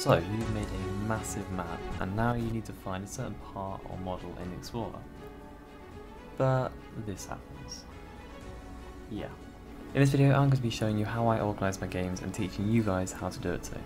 So, you've made a massive map, and now you need to find a certain part or model in Explorer. But this happens. Yeah. In this video, I'm going to be showing you how I organise my games and teaching you guys how to do it too.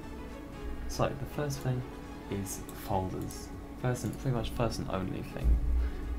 So, the first thing is folders. First and pretty much first and only thing,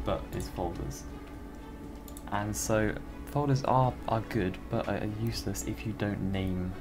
but is folders. And so, folders are, are good, but are useless if you don't name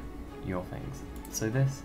your things. So this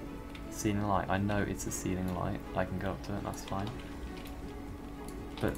ceiling light. I know it's a ceiling light. I can go up to it, that's fine. But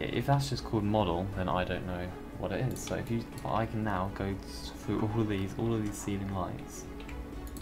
if that's just called model, then I don't know what it is. So if you, I can now go through all of these, all of these ceiling lights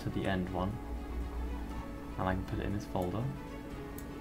to the end one, and I can put it in this folder,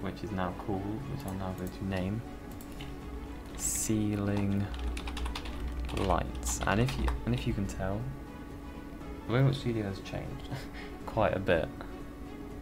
which is now called, which I'm now going to name ceiling lights. And if you, and if you can tell, the way which Studio has changed quite a bit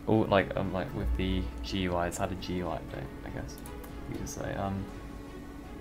all like um like with the GUI, it's had a GUI update, I guess you could say. Um,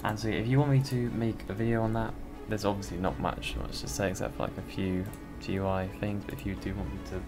and so if you want me to make a video on that, there's obviously not much much to say except for like a few GUI things. But if you do want me to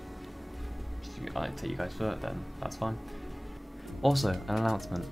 I take you guys through it, then that's fine. Also, an announcement: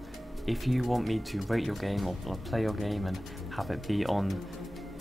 if you want me to rate your game or play your game and have it be on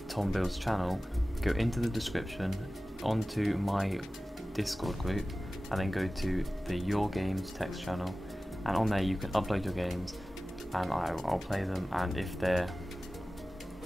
Tom Builds channel, go into the description onto my Discord group and then go to the Your Games text channel and on there you can upload your games and I, will play them and if they're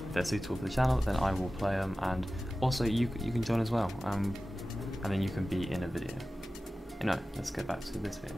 if they're suitable for the channel then I will play them and also you, you can join as well um, and then you can be in a video. You know, let's get back to this video.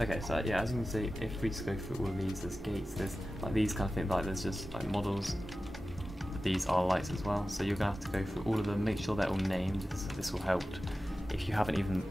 Okay, so yeah, as you can see, if we just go through all of these, there's gates, there's like these kind of things, like there's just like models, these are lights as well, so you're gonna have to go through all of them, make sure they're all named, this, this will help if you haven't even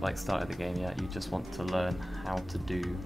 like started the game yet, you just want to learn how to do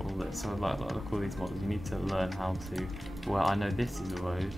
all this. So like, look all these models, you need to learn how to, well I know this is a road,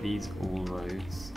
these all roads,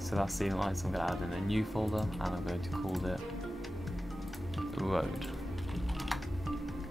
so that's the line, so I'm going to add in a new folder and I'm going to call it road.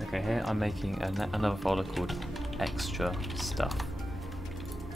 Okay, here I'm making an another folder called extra stuff.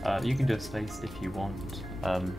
Uh, you can do a space if you want. Um,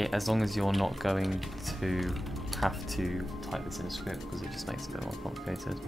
it, as long as you're not going to have to type this in a script because it just makes it a bit more complicated.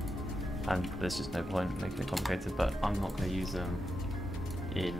And there's just no point making it complicated but I'm not going to use them in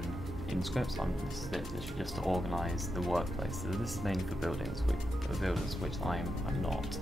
in scripts. I'm is literally just to organize the workplace. So this is mainly for buildings which for builders which I'm I'm not.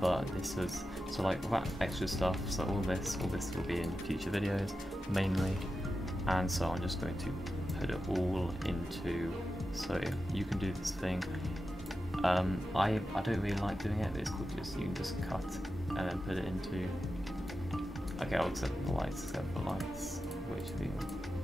But this is so like that extra stuff so all this all this will be in future videos mainly. And so I'm just going to put it all into so you can do this thing. Um, I, I don't really like doing it, but it's cool just you can just cut and then put it into okay I'll accept the lights for the lights which we,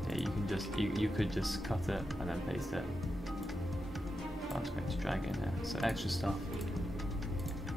yeah you can just you, you could just cut it and then paste it. I'm just going to drag in there. So extra stuff.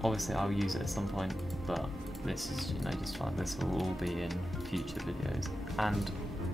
Obviously I'll use it at some point, but this is you know just fine. This will all be in future videos. And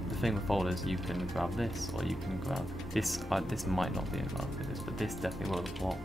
the thing with folders, you can grab this, or you can grab this. Uh, this might not be in this, but this definitely will as.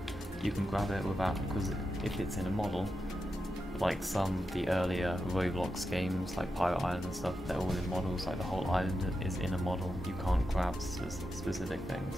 You can grab it without, because if it's in a model, like some of the earlier Roblox games, like Pirate Island and stuff, they're all in models. Like the whole island is in a model. You can't grab specific things.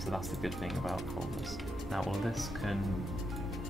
So that's the good thing about folders. Now all this can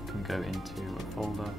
can go into a folder,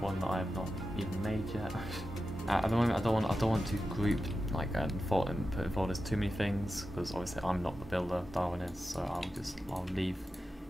one that I have not even made yet. at the moment, I don't want I don't want to group like um, for, and put in folders too many things because obviously I'm not the builder, Darwin is, so I'll just I'll leave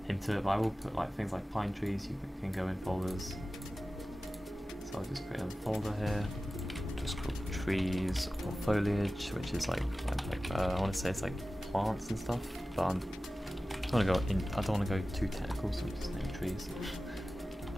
him to it. But I will put like things like pine trees. You can go in folders. So I'll just create a folder here, just called trees or foliage, which is like like, like uh, I want to say it's like plants and stuff, but I'm, I don't want to go in. I don't want to go too technical, so we just name trees.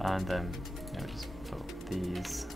And then you know, just put these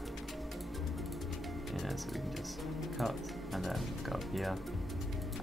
so we can just cut and then go up here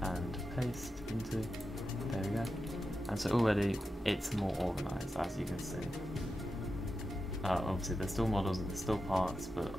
and paste into, there we go. And so already it's more organized as you can see. Uh, obviously there's still models and there's still parts, but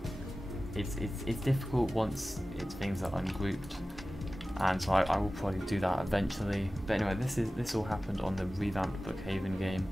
it's, it's, it's difficult once it's things are ungrouped and so I, I, will probably do that eventually. But anyway, this is this all happened on the revamped Brookhaven game.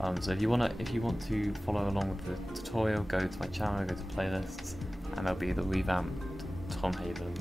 Um, so if you wanna if you want to follow along with the tutorial, go to my channel, go to playlists, and there'll be the revamped Tom Haven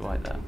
right there.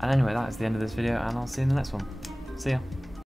And anyway, that is the end of this video, and I'll see you in the next one. See ya.